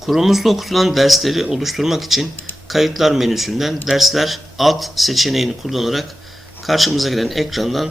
Kurumumuzda okutulan dersleri oluşturmak için kayıtlar menüsünden dersler alt seçeneğini kullanarak karşımıza gelen ekrandan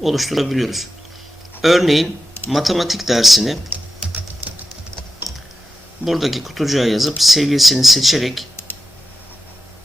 oluşturabiliyoruz. Örneğin matematik dersini buradaki kutucuğa yazıp seviyesini seçerek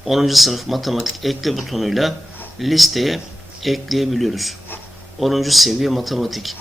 10. sınıf matematik ekle butonuyla listeye ekleyebiliyoruz. 10. seviye matematik.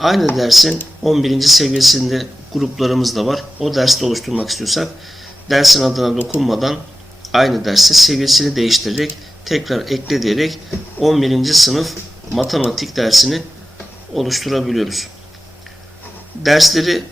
Aynı dersin 11. seviyesinde gruplarımız da var. O derste oluşturmak istiyorsak dersin adına dokunmadan aynı derste seviyesini değiştirerek tekrar ekle diyerek 11. sınıf matematik dersini oluşturabiliyoruz. Dersleri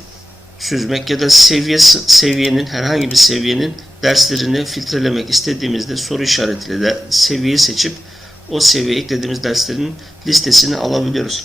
süzmek ya da seviye seviyenin herhangi bir seviyenin derslerini filtrelemek istediğimizde soru işaretiyle de seviyeyi seçip o seviyeye eklediğimiz derslerin listesini alabiliyoruz.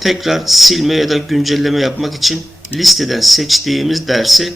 Tekrar silme ya da güncelleme yapmak için listeden seçtiğimiz dersi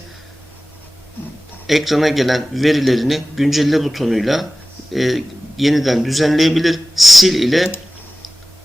ekrana gelen verilerini güncelle butonuyla e, yeniden düzenleyebilir. Sil ile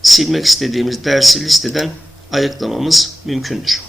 silmek istediğimiz dersi listeden ayıklamamız mümkündür.